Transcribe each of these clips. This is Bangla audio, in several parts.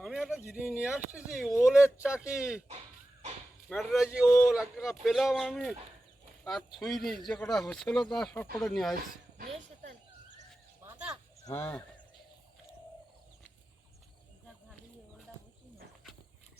আমি একটা জিনিস নিয়ে আসতেছি ওলের চাকি। ম্যাটরাজি ওল এক টাকা পেলাম আমি। আর ছুঁইনি যে কটা হচ্ছিল তা সব করে নিয়ে আসছি। হ্যাঁ।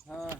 হ্যাঁ।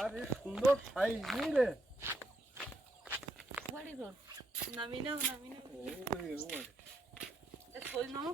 আর সুন্দর সাইজ বুঝলে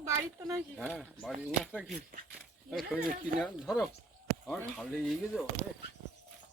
বাড়ির তো নাকি? হ্যাঁ বাড়ির মাছটা কি? এই কইলে কিনে ধরো। আমার খালি গেছে ওরে।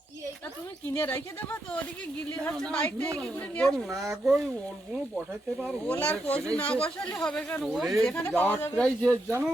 কি এই তা তুমি কিনে রেখে দেবা তো ওদিকে গিলি হচ্ছে বাইক থেকে কিনে নিয়ে না কই ওলগুলো পাঠাইতে পারব ওল আর কচু না বসালে হবে কেন? ও যেখানে পাওয়া যাবে। প্রাইস জানো।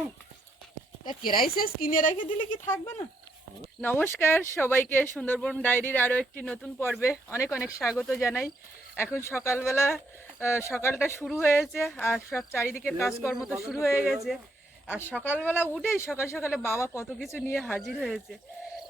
তা কেরাইসিস কিনে রেখে দিলে কি থাকবে না? নমস্কার সবাইকে সুন্দরবন ডায়েরির আরও একটি নতুন পর্বে অনেক অনেক স্বাগত জানাই। এখন সকালবেলা আহ, সকালটা শুরু হয়েছে আর সব চারিদিকে কাজকর্ম তো শুরু হয়ে গেছে। আর সকালবেলা উঠেই সকাল সকালে বাবা কত কিছু নিয়ে হাজির হয়েছে।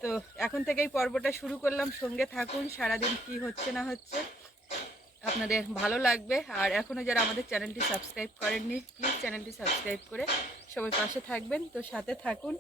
তো এখন থেকেই পর্বটা শুরু করলাম সঙ্গে থাকুন সারাদিন কি হচ্ছে না হচ্ছে। আপনাদের ভালো লাগবে। আর এখনও যারা আমাদের চ্যানেলটি সাবস্ক্রাইব করেননি প্লিজ চ্যানেলটি সাবস্ক্রাইব করে সবাই পাশে থাকবেন। তো সাথে থাকুন।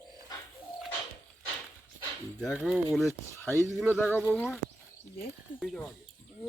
দেখো বলে সাইজগুলো দেখো। বৌমা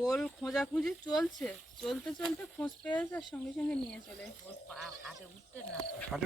ওল খোঁজাখুঁজি চলছে। চলতে চলতে খোঁজ পেয়েছে আর সঙ্গে সঙ্গে নিয়ে চলে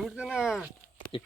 উঠতে না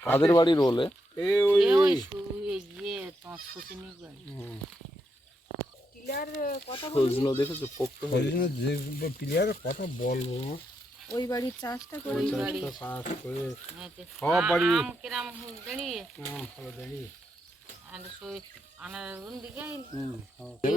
কাদের বাড়ির রোলে এ? ওই ওই শুয়ে গিয়ে তোমার শচীনি বাড়ি। কথা দেখেছ? পোক্ত যে প্লেয়ারের কথা বলব। ওই বাড়ির চাষটা করে ওই বাড়ি চাষটা করে সব বাড়ি আম কিরাম দাঁড়িয়ে। ভালো দাঁড়িয়ে। এই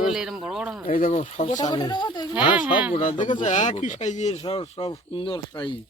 এই দেখো সব হ্যাঁ সব গোটা। দেখেছ? একই সাইজের সব সব সুন্দর সাইজ।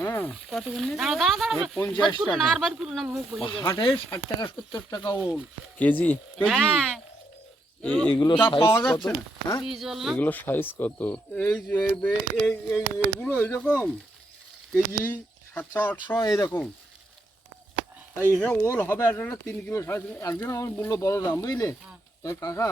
হ্যাঁ। এই পঞ্চাশ টাকা। হাটে ষাট টাকা সত্তর টাকা ওল। কেজি? কেজি। হ্যাঁ। এগুলো পাওয়া যাচ্ছে না হ্যাঁ? এগুলো সাইজ কত? এই যে এই এই এগুলো এইরকম কেজি সাতশো আটশো এইরকম। তাই এসব ওল হবে একটা তিন কিলো সাড়ে তিন একজন আমার বলল বড় দাম বুঝলে। তাই কাকা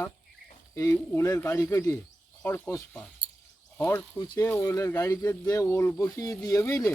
এই ওলের গাড়ি কেটে খড় কষপা খড় কুচে ওলের গাড়িতে দিয়ে ওল বসিয়ে দিয়ে বুঝলে?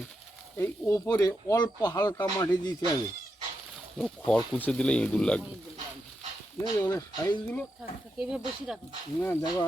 এই ওপরে অল্প হালকা মাটি দিতে হবে। ও খড় কুচে দিলে ইঁদুর লাগবে। না দেখো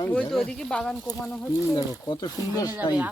কত সুন্দর সাইজ।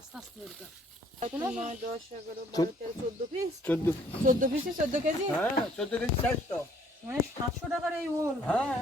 চোদ্দ পিস চোদ্দ কেজি? হ্যাঁ চোদ্দ কেজি চারশো। মানে সাতশো টাকার এই ওল। হ্যাঁ।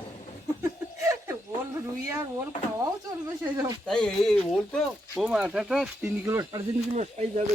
ওল রুই আর ওল খাওয়াও চলবে সেরকম তাই এই ওল তো কম আটাটা তিন কিলো সাড়ে তিন কিলো সাইজ হবে।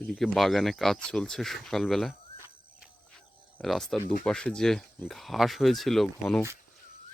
এদিকে বাগানে কাজ চলছে সকালবেলা। রাস্তার দুপাশে যে ঘাস হয়েছিল ঘন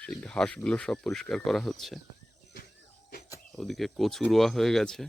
সেই ঘাসগুলো সব পরিষ্কার করা হচ্ছে। ওদিকে কচু রোয়া হয়ে গেছে।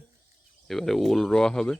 এবারে ওল রোয়া হবে।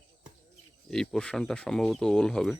এই পোর্শনটা সম্ভবত ওল হবে।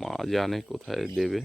মা জানে কোথায় দেবে।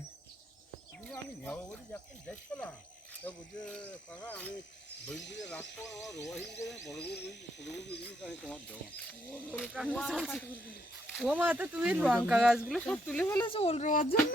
তুমি লঙ্কা গাছগুলো সব তুলে ফেলেছো ওল রোয়ার জন্য?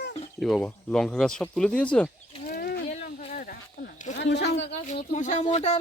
বাবা লঙ্কা গাছ সব তুলে দিয়েছে? লঙ্কা মোটা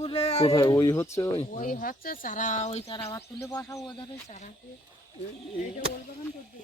বলে কোথায়? ওই হচ্ছে ওই? ওই হচ্ছে চারা ওই চারা আবার তুলে বসাবো ওদের ওই চারা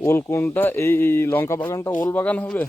ওল কোনটা? এই এই লঙ্কা বাগানটা ওল বাগান হবে?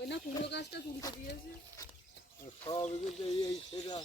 ওই না কুমড়ো গাছটা তুলতে দিয়েছে। সব এই এই সেটা।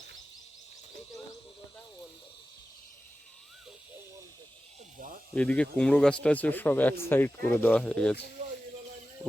এদিকে কুমড়ো গাছটা আছে সব এক সাইড করে দেওয়া হয়ে গেছে।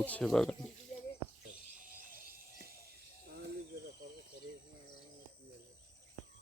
উচ্ছে বাগান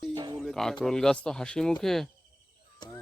এই বলে কাঁকরোল গাছ তো হাসি মুখে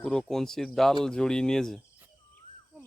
পুরো কঞ্চির ডাল জড়িয়ে নিয়েছে।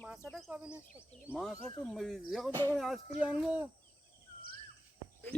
মাছাটা কবে না মাছ তো যখন তখন আজকে আনব?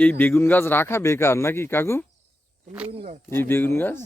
এই বেগুন গাছ রাখা বেকার নাকি কাকু? গাছ? এই বেগুন গাছ?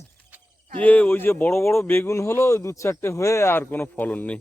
এ ওই যে বড় বড় বেগুন হলো দু চারটে হয়ে আর কোনো ফলন নেই।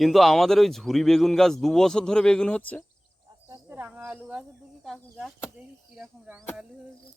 কিন্তু আমাদের ওই ঝুরি বেগুন গাছ দু বছর ধরে বেগুন হচ্ছে। আস্তে আস্তে রাঙা আলু গাছের দিকে কাকু যাচ্ছে দেখি কীরকম রাঙা আলু হয়েছে।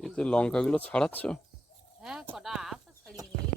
এতে লঙ্কাগুলো ছাড়াচ্ছ? হ্যাঁ কটা আছে ছাড়িয়ে নিয়ে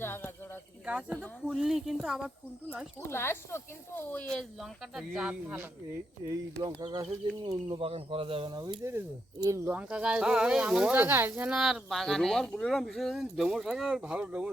জায়গা জোড়া দিয়ে গাছে তো ফুল নেই কিন্তু আবার ফুল টুল আসতো ফুল আসতো কিন্তু ওই এই লঙ্কাটার জাত ভালো। এই এই লঙ্কা গাছের জন্য অন্য বাগান করা যাবে না বুঝতে পেরেছ? এই লঙ্কা গাছ ওই এমন জায়গা আছে না আর বাগানে? রোবার বললাম বিশেষ ডেমো শাকের ভালো ডেমো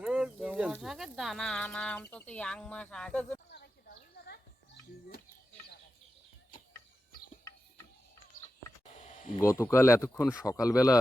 শাকের দানা আনা অন্তত এক মাস আগে। গতকাল এতক্ষণ সকালবেলা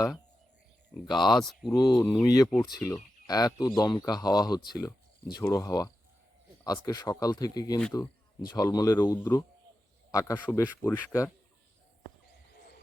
গাছ পুরো নুইয়ে পড়ছিল, এত দমকা হাওয়া হচ্ছিল, ঝোড়ো হাওয়া। আজকে সকাল থেকে কিন্তু ঝলমলে রৌদ্র, আকাশও বেশ পরিষ্কার।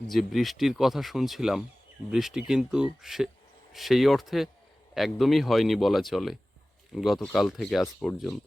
যে বৃষ্টির কথা শুনছিলাম, বৃষ্টি কিন্তু সেই অর্থে একদমই হয়নি বলা চলে, গতকাল থেকে আজ পর্যন্ত।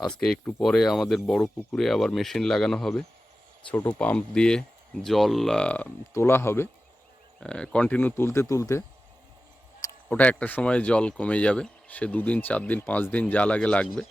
আজকে একটু পরে আমাদের বড় পুকুরে আবার মেশিন লাগানো হবে, ছোট পাম্প দিয়ে জল তোলা হবে। কন্টিনিউ তুলতে তুলতে ওটা একটা সময় জল কমে যাবে। সে দুদিন চার দিন পাঁচ দিন যা লাগে লাগবে।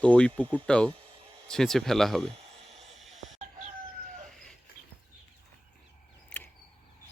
তো ওই পুকুরটাও ছেঁচে ফেলা হবে।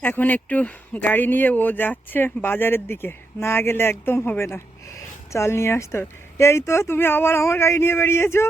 এখন একটু গাড়ি নিয়ে ও যাচ্ছে বাজারের দিকে। না গেলে একদম হবে না। চাল নিয়ে আসতে হবে। এই তো তুমি আবার আমার গাড়ি নিয়ে বেরিয়েছো?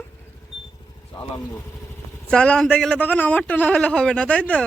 চাল আনব। চাল আনতে গেলে তখন আমারটা না হলে হবে না তাই তো?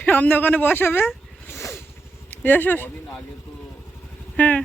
সামনে ওখানে বসাবে? এসো। আগে হ্যাঁ।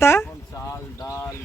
তা? চাল ডাল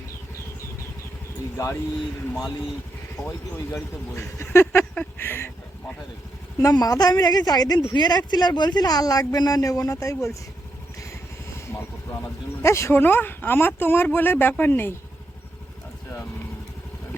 এই গাড়ির মালিক সবাইকে ওই গাড়িতে বয়েছে মাথায় রেখে। না মাথা আমি রেখেছি আগের দিন ধুয়ে রাখছিল আর বলছিল আর লাগবে না নেব না তাই বলছি। তা শোনো আমার তোমার বলে ব্যাপার নেই। আচ্ছা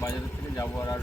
বাজারের থেকে যাব আর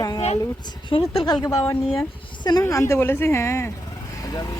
রাঙা আলু উঠছে সরষের তেল কালকে বাবা নিয়ে আসছে না? আনতে বলেছি হ্যাঁ।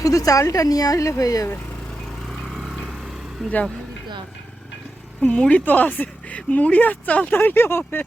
শুধু চালটা নিয়ে আসলে হয়ে যাবে। যাও। মুড়ি তো আছে। মুড়ি আর চাল তৈরি হবে।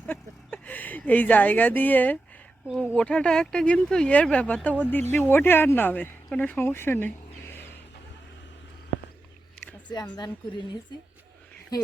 এই জায়গা দিয়ে ওঠাটা একটা কিন্তু ইয়ের ব্যাপার। তো ও দিব্যি ওঠে আর নামে। কোনো সমস্যা নেই। স্নান করে নিয়েছি।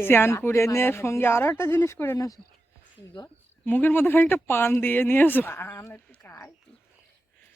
স্নান করে নিয়ে সঙ্গে আরও একটা জিনিস করে নেছো মুখের মধ্যে খানিকটা পান দিয়ে নিয়েছো পান একটু খাই।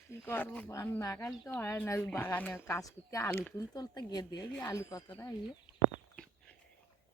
কি করব পান না খাইলে তো হয় না। বাগানে কাজ করতে আলু তুল তুলতে গিয়ে দেখি আলু কতটা ইয়ে।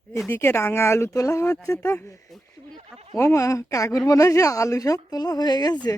এদিকে রাঙা আলু তোলা হচ্ছে তা। ও মা কাকুর মনে হয় আলু সব তোলা হয়ে গেছে।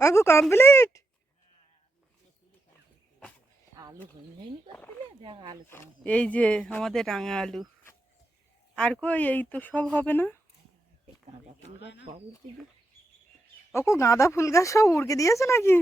কাকু কমপ্লিট। এই যে আমাদের রাঙা আলু। আর কই এই তো সব হবে না? গাঁদা ফুল গাছ সব। ওকো গাঁদা ফুল গাছ সব উড়কে দিয়েছে নাকি?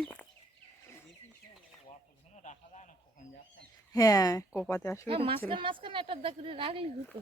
হ্যাঁ কোপাতে হ্যাঁ, মাঝখানে মাঝখানে একটা রাখলেই হতো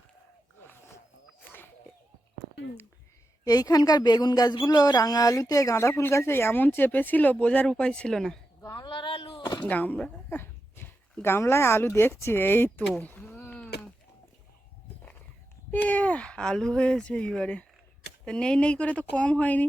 এইখানকার বেগুন গাছগুলো রাঙা আলুতে গাঁদা ফুল গাছে এমন চেপেছিল বোঝার উপায় ছিল না। গামলার আলু। গামলা? গামলায় আলু দেখছি এই তো। এ আলু হয়েছে এইবারে তা নেই নেই করে তো কম হয়নি।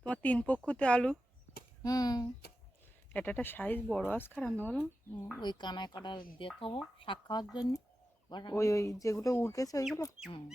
তোমার তিন পক্ষতে আলু। হুম। এটা একটা সাইজ বড় আজ খারাপ না বলো? ওই কানায় কাটা দিয়ে খাব শাক খাওয়ার জন্য। ওই ওই যেগুলো উড়কেছে ওইগুলো? হুম।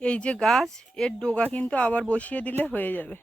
এই যে গাছ এর ডোগা কিন্তু আবার বসিয়ে দিলে হয়ে যাবে।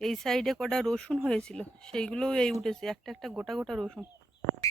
এই সাইডে কটা রসুন হয়েছিল সেইগুলোও এই উঠেছে একটা একটা গোটা গোটা রসুন।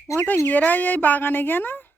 ও তো এরাই এই বাগানে কেন হ্যাঁ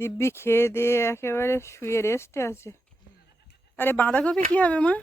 দিব্যি খেয়ে দিয়ে একেবারে শুয়ে রেস্টে আছে। আরে বাঁধাকপি কি হবে, মা?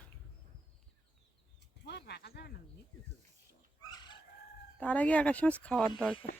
তার আগে একাশ মাস খাওয়ার দরকার।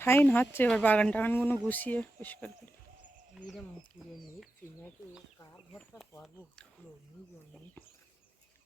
ফাইন হচ্ছে, এবার বাগান টাগানগুলো গুছিয়ে পরিষ্কার করে।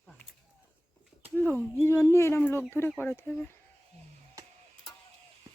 কার লঙ্গি জন্য এরম লোক ধরে করাতে হবে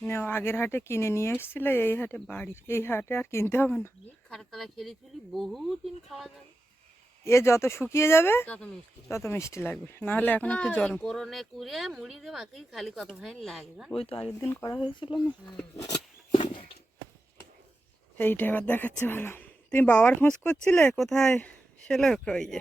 না আগের হাটে কিনে নিয়ে এসেছিল এই হাটে বাড়ি এই হাটে আর কিনতে হবে না। খারতলা খেলি চুলি বহুদিন খাওয়া যাবে। এ যত শুকিয়ে যাবে তত মিষ্টি লাগবে। না হলে এখন একটু জল করনে কুড়ে মুড়ি দিয়ে মাখি খালি কত লাগে ওই তো আগের দিন করা হয়েছিল না। এইটা এবার দেখাচ্ছে ভালো। তুমি বাবার খোঁজ করছিলে? কোথায়? সেলো ওই যে?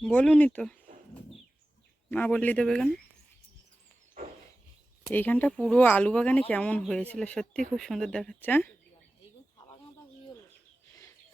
বলুনি তো। না বললি দেবে কেন? এইখানটা পুরো আলু বাগানে কেমন হয়েছিল? সত্যি খুব সুন্দর দেখাচ্ছে হ্যাঁ?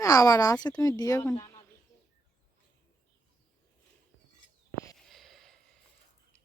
আবার আছে তুমি দিও কোন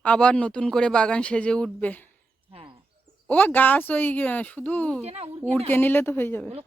আবার নতুন করে বাগান সেজে উঠবে। হ্যাঁ। ও গাছ ওই শুধু না, উড়কে নিলে তো হয়ে যাবে। না?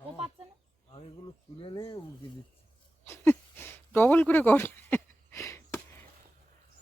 ডবল করে কর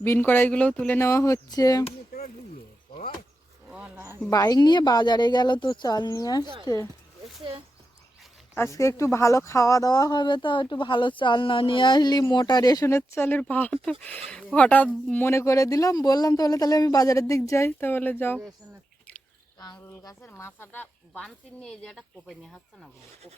বিন কড়াইগুলোও তুলে নেওয়া হচ্ছে। বাইক নিয়ে বাজারে গেল তো চাল নিয়ে আসছে। আজকে একটু ভালো খাওয়া দাওয়া হবে তো একটু ভালো চাল না নিয়ে আসলি মোটা রেশনের চালের ভাত। হঠাৎ মনে করে দিলাম বললাম তাহলে তাহলে আমি বাজারের দিক যাই তাহলে যাও।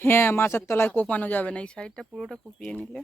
হ্যাঁ যদি তলায় কোপানো যাবে না এই সাইডটা পুরোটা কুপিয়ে নিলে।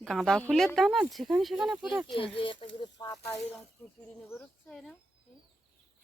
গাঁদা ফুলের দানা যেখানে সেখানে পুরো পাতা এরকম খুচুরি নিয়ে বেরোচ্ছে এরকম কি? কি?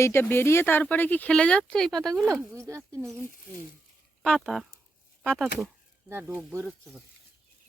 এইটা বেরিয়ে তারপরে কি খেলে যাচ্ছে এই পাতাগুলো? বুঝতে পারছি না পাতা পাতা তো। না ডোব বেরোচ্ছে।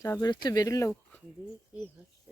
যা বেরোচ্ছে বেরোলেও। কি হচ্ছে?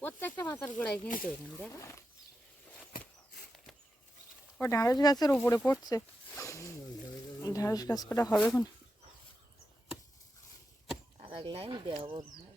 প্রত্যেকটা পাতার গোড়ায় কিন্তু দেখো। ও ঢ্যাঁড়স গাছের উপরে পড়ছে। ঢ্যাঁড়স গাছ কটা হবে এখন? আর এক লাইন দেওয়া বোধ হয়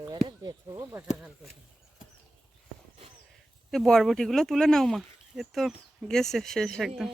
এবারে দেখব বর্ষাকাল থেকে। এই বরবটিগুলো তুলে নাও মা। এ তো গেছে শেষ একদম।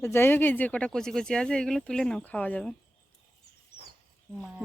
তো যাই হোক এই যে কটা কচি কচি আছে এগুলো তুলে নাও খাওয়া যাবে।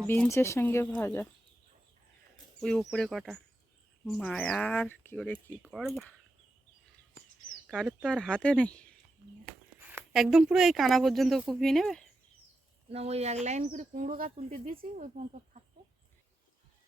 বিনসের সঙ্গে ভাজা। ওই উপরে কটা। মায়ার কি করে কি করবা? কারোর তো আর হাতে নেই। একদম পুরো এই কানা পর্যন্ত কুপিয়ে নেবে? না ওই এক লাইন করে কুমড়ো গাছ তুলতে দিয়েছি ওই পর্যন্ত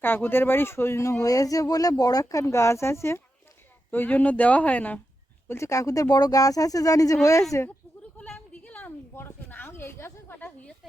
কাকুদের বাড়ি সজনো হয়েছে বলে বড় একখান গাছ আছে তো ওই জন্য দেওয়া হয় না। বলছে কাকুদের বড় গাছ আছে জানি যে হয়েছে। কটা হয়েছে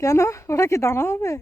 কেন? ওরা কি দানা হবে?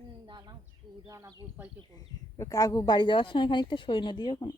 কাকু বাড়ি যাওয়ার সময় খানিকটা সৈন্য দিয়ে ওখানে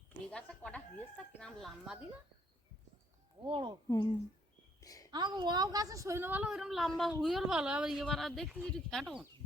আমাকে ও গাছে সৈন্য ভালো ওইরকম লম্বা হুইল ভালো। আবার এবার আর দেখছি একটু হুম,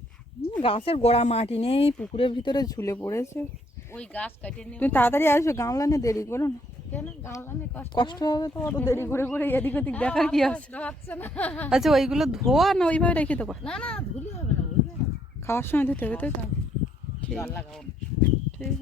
গাছের গোড়া মাটি নেই পুকুরের ভিতরে ঝুলে পড়েছে। ওই গাছ কেটে তুমি তাড়াতাড়ি আসো গামলা নিয়ে দেরি করো না। কষ্ট হবে তো অত দেরি করে করে এদিক ওদিক দেখার কি আছে? আচ্ছা ওইগুলো ধোয়া না ওইভাবে রেখে দেবো? না না ধুলি হবে না খাওয়ার সময় ধুতে হবে তাই তো? ঠিক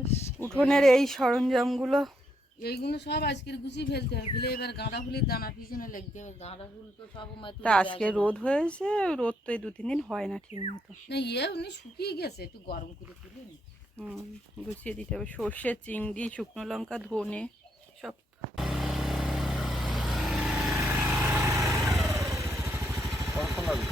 আছে। উঠোনের এই সরঞ্জামগুলো এইগুলো সব আজকের গুছিয়ে ফেলতে হবে। ফেলে এবার গাঁদা ফুলের দানা পিছনে লাগতে হবে। গাঁদা ফুল তো সব তা আজকে রোদ হয়েছে রোদ তো এই দু তিন দিন হয় না ঠিক মতো। না ইয়ে উনি শুকিয়ে গেছে একটু গরম করে তুলে হুম গুছিয়ে দিতে হবে। সর্ষে চিংড়ি শুকনো লঙ্কা ধনে সব।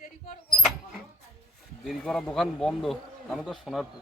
দেরি করা। দোকান বন্ধ। আমি তো সোনারপুর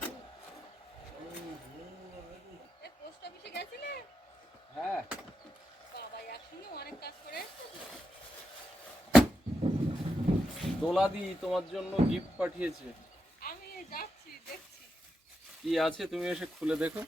হ্যাঁ। দোলাদি তোমার জন্য গিফট পাঠিয়েছে। আমি যাচ্ছি দেখছি। কি আছে তুমি এসে খুলে দেখো।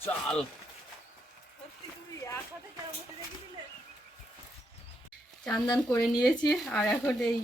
চাল। চান্দান করে নিয়েছি আর এখন এই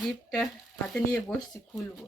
গিফটটা হাতে নিয়ে বসছি খুলবো।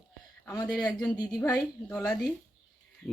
আমাদের একজন দিদিভাই দোলাদি।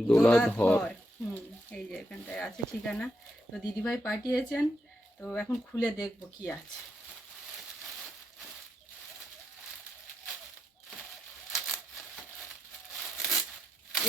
দোলাধর হুম এই যে এখানটায় আছে ঠিকানা। তো দিদিভাই পাঠিয়েছেন তো এখন খুলে দেখব কি আছে।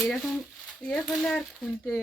এইরকম ইয়ে হলে আর খুলতে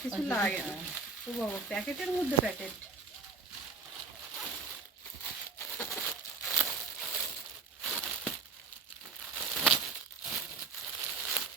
কিছু লাগে না। তো বাবা প্যাকেটের মধ্যে প্যাকেট।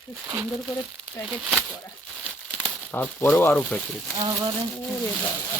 খুব সুন্দর করে প্যাকেট করা। তারপরেও আরও প্যাকেট। আবার ওরে বাবা।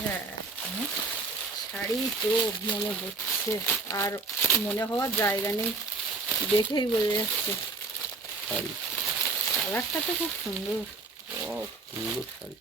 হ্যাঁ। শাড়ি তো মনে হচ্ছে আর মনে হওয়ার জায়গা নেই। দেখেই বোঝা যাচ্ছে। শাড়ি। কালারটা তো খুব সুন্দর। ও সুন্দর শাড়ি।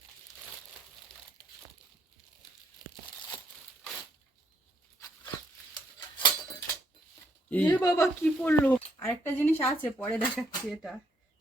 এ বাবা কি পড়ল আরেকটা জিনিস আছে পরে দেখাচ্ছি এটা।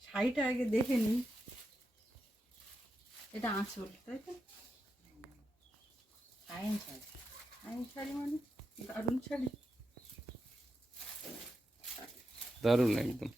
শাড়িটা আগে দেখে নি এটা আঁচল তাই তো? ফাইন শাড়ি। আইন শাড়ি মানে? দারুণ শাড়ি। দারুণ একদম।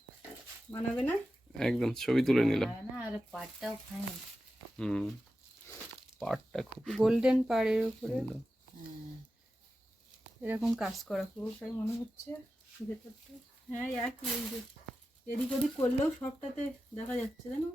মানাবে না? একদম ছবি তুলে নিলাম। হয় না আর পাটটাও ফাইন হুম পাটটা খুব গোল্ডেন পাড়ের উপরে। এরকম কাজ করা পুরোটাই মনে হচ্ছে ভেতরটা। হ্যাঁ একই এই যে এদিক ওদিক করলেও সবটাতে দেখা যাচ্ছে জানো?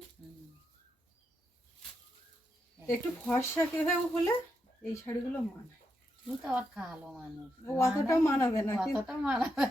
একটু ফর্সা কেউ হলে এই শাড়িগুলো মানায়। তো আবার কালো মানুষ। ও অতটা মানাবে না অতটা মানাবে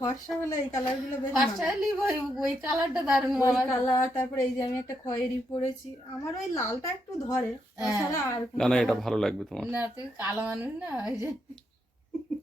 ফর্সা হলে এই কালারগুলো বেশ পার্সেলি ওই ওই কালারটা দারুণ ওই কালার তারপরে এই যে আমি একটা খয়েরি পরেছি। আমার ওই লালটা একটু ধরে তাছাড়া আর না না এটা ভালো লাগবে তোমার। না তুই কালো মানুষ না ওই যে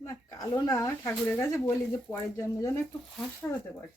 না কালো না ঠাকুরের কাছে বলি যে পরের জন্ম যেন একটু ফর্সা হতে পারে।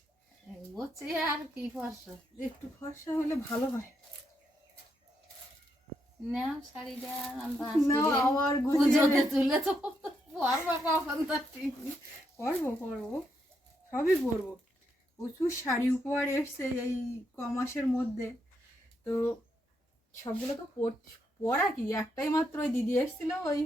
হচ্ছে আর কি ফর্সা? একটু ফর্সা হলে ভালো হয়। নাও শাড়িটা না আমার গুছিয়ে পুজোতে তুলে তো পরবা কখন তার ঠিক নেই। পরবো পরবো সবই পরবো প্রচুর শাড়ি উপহার এসছে এই ক মাসের মধ্যে। তো সবগুলো তো পরা কি? একটাই মাত্র ওই দিদি এসেছিল, ওই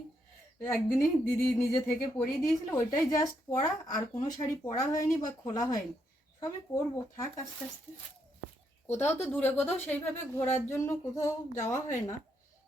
একদিনই দিদি নিজে থেকে পরিয়ে দিয়েছিল, ওইটাই জাস্ট পরা। আর কোনো শাড়ি পরা হয়নি বা খোলা হয়নি। সবই পরবো, থাক আস্তে আস্তে। কোথাও তো দূরে, কোথাও সেইভাবে ঘোরার জন্য কোথাও যাওয়া হয় না।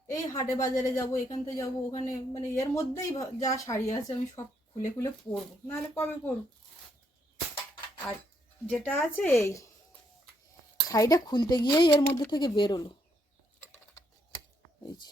এই হাটে বাজারে যাব, এখান থেকে যাব, ওখানে মানে এর মধ্যেই যা শাড়ি আছে আমি সব খুলে খুলে পরবো নাহলে কবে পরবো? আর যেটা আছে এই শাড়িটা খুলতে গিয়েই এর মধ্যে থেকে বেরোলো। এই যে।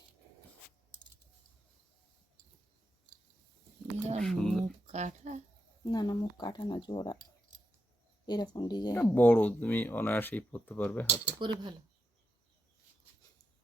মুখ কাটা? না না মুখ কাটা না জোড়া। এরকম ডিজাইন বড় তুমি অনায়াসেই পড়তে পারবে হাতে। করে ভালো।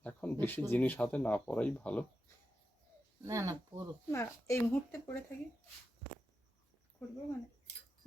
এখন বেশি জিনিস হাতে না পরাই ভালো। না না পরো। না এই মুহূর্তে পরে থাকি। করব মানে?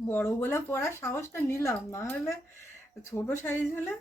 বড় বলে পড়ার সাহসটা নিলাম না হলে ছোট সাইজ হলে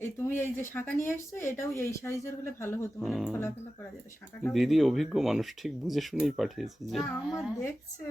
এই তুমি এই যে শাঁখা নিয়ে এসছো এটাও এই সাইজের হলে ভালো হতো মানে। খোলা খোলা করা যেত শাঁখাটা দিদি অভিজ্ঞ মানুষ ঠিক বুঝে শুনেই পাঠিয়েছে যে আমার দেখছে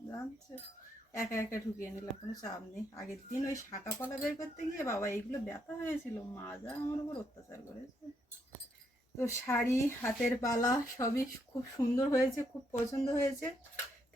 জানছে। একা একা ঢুকিয়ে নিলাম কোনো চাপ নেই। আগের দিন ওই শাঁখা পলা বের করতে গিয়ে বাবা এইগুলো ব্যথা হয়েছিল। মা যা আমার উপর অত্যাচার করেছে। তো শাড়ি হাতের পালা সবই খুব সুন্দর হয়েছে খুব পছন্দ হয়েছে।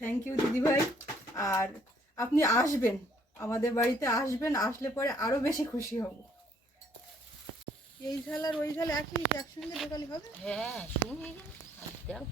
থ্যাংক ইউ দিদিভাই। আর আপনি আসবেন আমাদের বাড়িতে আসবেন আসলে পরে আরও বেশি খুশি হব। এই ঝাল আর ওই ঝাল একই একসঙ্গে ঢোকালে হবে? হ্যাঁ শুনি।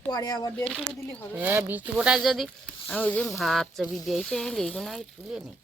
পরে আবার বের করে দিলে হবে। হ্যাঁ বৃষ্টি ফোটায় যদি আমি ওই যে ভাত চাবি দিয়েছি আমি এইগুলো তুলে নিই।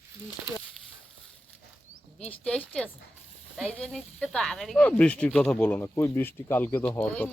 বৃষ্টি একটু তাড়াতাড়ি আহ, বৃষ্টির কথা বলো না। কই বৃষ্টি কালকে তো হওয়ার কথা।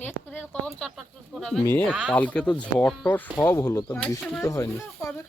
মেয়ে কালকে তো ঝড় সব হলো তা বৃষ্টি তো হয়নি। কবে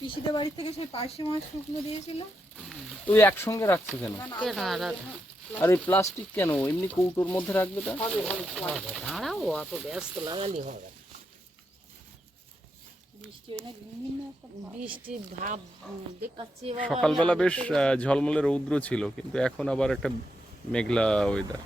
পিসিদের বাড়ি থেকে সেই পার্শে মাছ শুকনো দিয়েছিল। তুই একসঙ্গে রাখছো কেন? কেন আর এই প্লাস্টিক কেন? এমনি কৌটোর মধ্যে রাখবে তা? দাঁড়াও অত ব্যস্ত লাগালি হবে। বৃষ্টি ভাব। সকালবেলা বেশ ঝলমলে রৌদ্র ছিল কিন্তু এখন আবার একটা মেঘলা ওয়েদার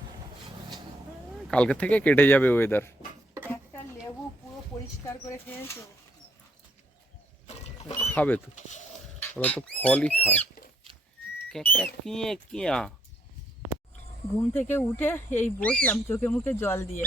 কালকে থেকে কেটে যাবে ওয়েদার একটা লেবু পুরো পরিষ্কার করে খেয়েছে? খাবে তো। ওরা তো ফলই খায়। ক্যাঁকা কিয়ে কিয়া ঘুম থেকে উঠে এই বসলাম চোখে মুখে জল দিয়ে।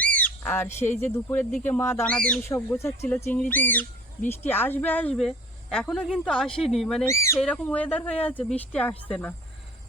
আর সেই যে দুপুরের দিকে মা দানাদানি সব গোছাচ্ছিল চিংড়ি চিংড়ি বৃষ্টি আসবে আসবে। এখনও কিন্তু আসেনি। মানে সেই রকম ওয়েদার হয়ে আছে, বৃষ্টি আসছে না।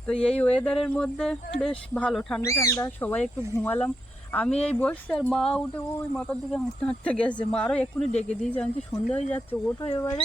তো এই ওয়েদারের মধ্যে বেশ ভালো, ঠান্ডা ঠান্ডা, সবাই একটু ঘুমালাম। আমি এই বসছি আর মা উঠে ওই মাথার দিকে হাঁটতে হাঁটতে গেছে। মারও এক্ষুনি ডেকে দিয়েছে, আমি কি সন্ধ্যা হয়ে যাচ্ছে? ওঠো এবারে।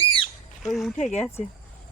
ওই উঠে গেছে।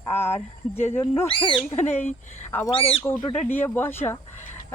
আর যে জন্য এইখানে এই আবার এই কৌটোটা দিয়ে বসা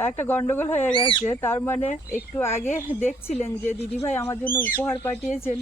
একটা গন্ডগোল হয়ে গেছে। তার মানে একটু আগে দেখছিলেন যে দিদিভাই আমার জন্য উপহার পাঠিয়েছেন।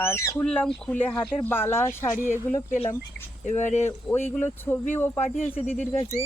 আর খুললাম, খুলে হাতের বালা, শাড়ি এগুলো পেলাম। এবারে ওইগুলো ছবি ও পাঠিয়েছে দিদির কাছে।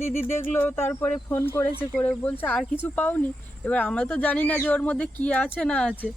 দিদি দেখল, তারপরে ফোন করেছে, করে বলছে, আর কিছু পাওনি? এবার আমরা তো জানি না যে ওর মধ্যে কি আছে না আছে।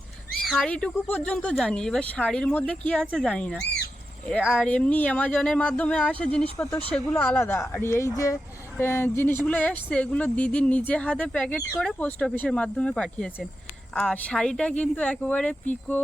শাড়িটুকু পর্যন্ত জানি, এবার শাড়ির মধ্যে কি আছে জানি না। আর এমনি অ্যামাজনের মাধ্যমে আসে জিনিসপত্র, সেগুলো আলাদা। আর এই যে জিনিসগুলো এসছে, এগুলো দিদি নিজে হাতে প্যাকেট করে পোস্ট অফিসের মাধ্যমে পাঠিয়েছেন। আর শাড়িটা কিন্তু একেবারে পিকো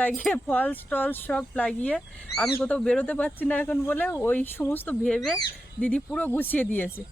লাগিয়ে ফলস টলস সব লাগিয়ে আমি কোথাও বেরোতে পারছি না এখন বলে ওই সমস্ত ভেবে দিদি পুরো গুছিয়ে দিয়েছে।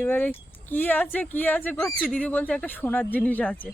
এবারে কি আছে কি আছে করছি? দিদি বলছে একটা সোনার জিনিস আছে।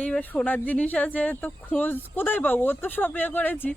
এইবার সোনার জিনিস আছে, তো খোঁজ কোথায় পাবো? ও তো সব ইয়ে করেছি।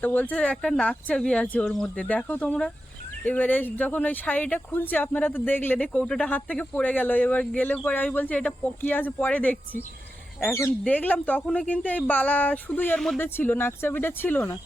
তো বলছে একটা নাক চাবি আছে ওর মধ্যে। দেখো তোমরা। এবারে যখন ওই শাড়িটা খুলছে, আপনারা তো দেখলেন এই কৌটোটা হাত থেকে পড়ে গেল। এবার গেলে পরে আমি বলছি, এটা প- কি আছে? পরে দেখছি। এখন দেখলাম তখনও কিন্তু এই বালা শুধু এর মধ্যে ছিল, নাক চাবিটা ছিল না।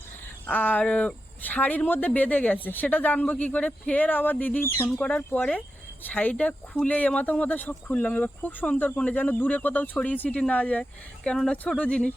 আর শাড়ির মধ্যে বেঁধে গেছে। সেটা জানব কি করে? ফের আবার দিদি ফোন করার পরে শাড়িটা খুলে এমাথা মাথা সব খুললাম। এবার খুব সন্তর্পণে যেন দূরে কোথাও ছড়িয়ে ছিটিয়ে না যায়। কেননা ছোট জিনিস।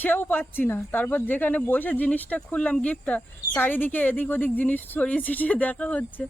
সেও পাচ্ছি না। তারপর যেখানে বসে জিনিসটা খুললাম গিফটটা চারিদিকে এদিক ওদিক জিনিস ছড়িয়ে ছিটিয়ে দেখা হচ্ছে।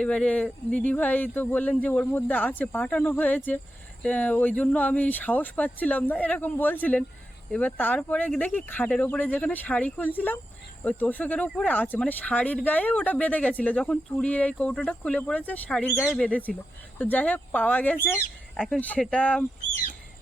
এবারে দিদিভাই তো বললেন যে, ওর মধ্যে আছে, পাঠানো হয়েছে। ওই জন্য আমি সাহস পাচ্ছিলাম না। এরকম বলছিলেন। এবার তারপরে দেখি খাটের ওপরে যেখানে শাড়ি খুলছিলাম, ওই তোষকের ওপরে আছে। মানে শাড়ির গায়ে ওটা বেঁধে গেছিল। যখন চুড়ির এই কৌটোটা খুলে পড়েছে, শাড়ির গায়ে বেঁধেছিল। তো যাই হোক, পাওয়া গেছে। এখন সেটা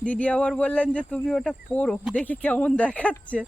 দিদি আবার বললেন যে তুমি ওটা পরো দেখি কেমন দেখাচ্ছে।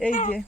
এই যে।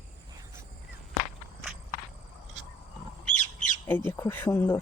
এই যে খুব সুন্দর।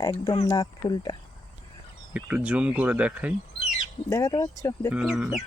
একদম নাক ফুলটা। একটু জুম করে দেখাই। দেখাতে পাচ্ছ দেখতে। পাচ্ছ?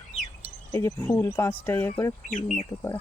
এই যে ফুল পাঁচটা ইয়ে করে ফুল মতো করা।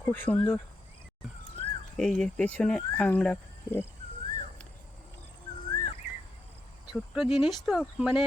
খুব সুন্দর। এই যে পেছনে আংড়া। ছোট্ট জিনিস তো মানে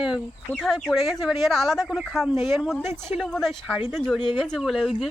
কোথায় পড়ে গেছে এবার এর আলাদা কোনো খাম নেই। এর মধ্যেই ছিল বোধহয় শাড়িতে জড়িয়ে গেছে বলে ওই যে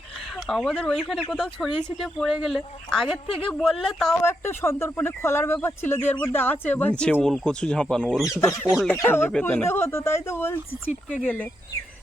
আমাদের ওইখানে কোথাও ছড়িয়ে ছিটিয়ে পড়ে গেলে। আগের থেকে বললে তাও একটা সন্তর্পণে খোলার ব্যাপার ছিল যে এর মধ্যে আছে বা নিচে ওল কচু ঝাঁপানো ওর ভিতর পড়লে খুঁজে পেতে না। হতো তাই তো বলছি ছিটকে গেলে।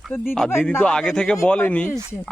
তো দিদি আর দিদি তো আগে থেকে বলেনি।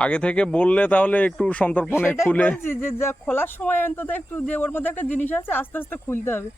আগে থেকে বললে তাহলে একটু সন্তর্পণে খুলে। যে যা খোলার সময় অন্তত একটু যে ওর মধ্যে একটা জিনিস আছে আস্তে আস্তে খুলতে হবে।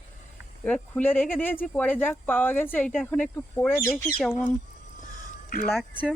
এবার খুলে রেখে দিয়েছি, পরে যাক পাওয়া গেছে এইটা এখন একটু পরে দেখি কেমন লাগছে।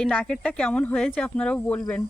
এই নাকেরটা কেমন হয়েছে আপনারাও বলবেন।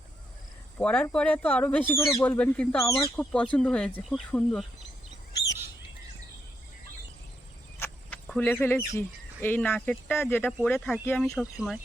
পরার পরে তো আরও বেশি করে বলবেন, কিন্তু আমার খুব পছন্দ হয়েছে, খুব সুন্দর। খুলে ফেলেছি, এই নাকেরটা যেটা পরে থাকি আমি সব সময়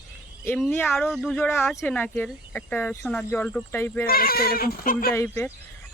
এমনি আরও দুজোড়া আছে নাকের, একটা সোনার জলটুপ টাইপের আর একটা এরকম ফুল টাইপের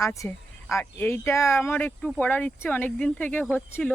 আছে। আর এইটা আমার একটু পড়ার ইচ্ছে অনেক দিন থেকে হচ্ছিল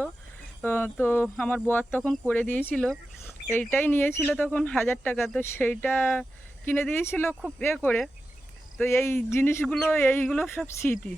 তো আমার বর তখন করে দিয়েছিল। এইটাই নিয়েছিল তখন হাজার টাকা তো সেইটা কিনে দিয়েছিল খুব এ করে। তো এই জিনিসগুলো এইগুলো সব স্মৃতি।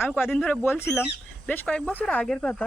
আমি কদিন ধরে বলছিলাম বেশ কয়েক বছর আগের কথা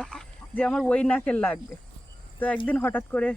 যে আমার ওই নাকের লাগবে। তো একদিন হঠাৎ করে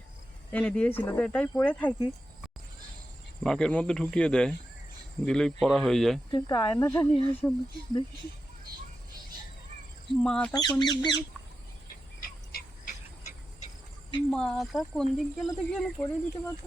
এনে দিয়েছিল তো এটাই পরে থাকি। নাকের মধ্যে ঢুকিয়ে দেয় দিলেই পড়া হয়ে যায়। কিন্তু আয়নাটা নিয়ে আসুন দেখি। মাথা কোন দিক গেল? মাথা কোন দিক গেল তো গেলে পরে দিতে পারতো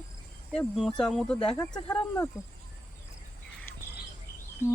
এ মোচা মতো দেখাচ্ছে খারাপ না তো?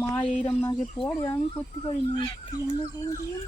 মা এইরম নাকে পরে আমি করতে পারি কি করে দিই।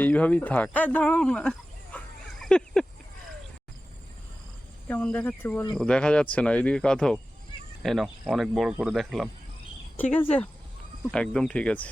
এইভাবেই থাক। ধরো না কেমন দেখাচ্ছে বলো? দেখা যাচ্ছে না এইদিকে কাঁথাও এই নাও অনেক বড় করে দেখালাম। ঠিক আছে? একদম ঠিক আছে।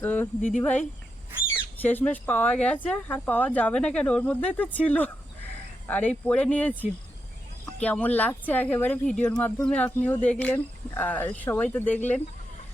তো দিদিভাই শেষমেশ পাওয়া গেছে, আর পাওয়া যাবে না কেন? ওর মধ্যেই তো ছিল। আর এই পরে নিয়েছি। কেমন লাগছে একেবারে ভিডিওর মাধ্যমে আপনিও দেখলেন, আর সবাই তো দেখলেন।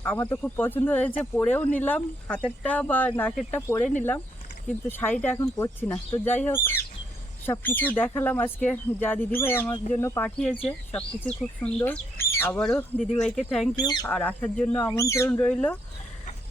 আমার তো খুব পছন্দ হয়েছে পরেও নিলাম, হাতেরটা বা নাকেরটা পরে নিলাম, কিন্তু শাড়িটা এখন পরছি না। তো যাই হোক সব কিছু দেখালাম আজকে, যা দিদিভাই আমার জন্য পাঠিয়েছে সব কিছু খুব সুন্দর। আবারও দিদিভাইকে থ্যাংক ইউ আর আসার জন্য আমন্ত্রণ রইল।